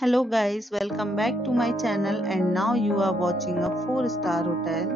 Hello guys, welcome back to my channel and now you are watching a 4 star hotel.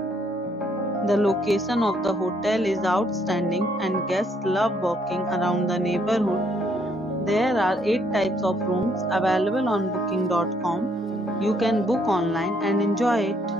The location of the hotel is outstanding and guests love walking around the neighborhood. There are 8 types of rooms available on booking.com. You can book online and enjoy it.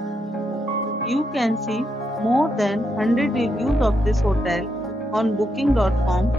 You can see more than 100 reviews of this hotel on booking.com.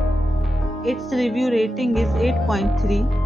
Its review rating is 8.3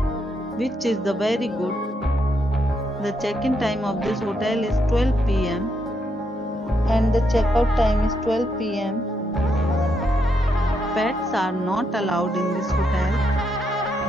which is the very good. The check-in time of this hotel is 12 pm and the checkout time is 12 pm. Pets are not allowed in this hotel.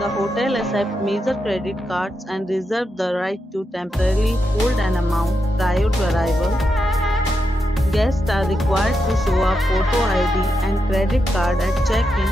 The hotel accepts major credit cards and reserves the right to temporarily hold an amount prior to arrival. Guests are required to show a photo ID and credit card at check-in.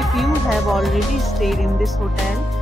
If you have already stayed in this hotel,